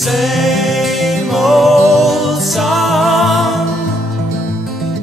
same old song.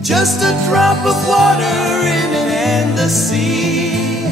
Just a drop of water in an endless sea.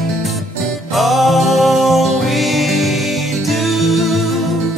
All we do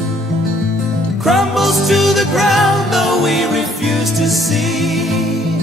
crumbles to the ground, though we refuse to see.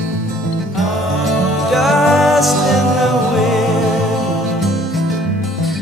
Dust in the wind.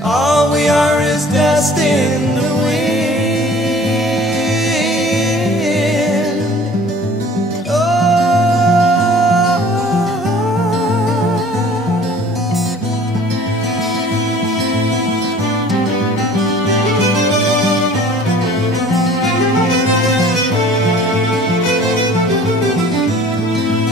All we are is dust in the wind.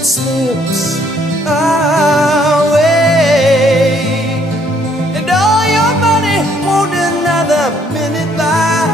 It slips away, and all your money won't another minute by.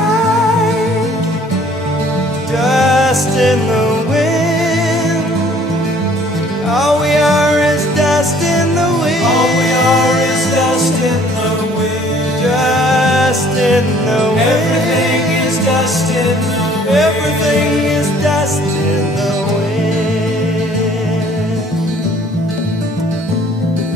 Dust in the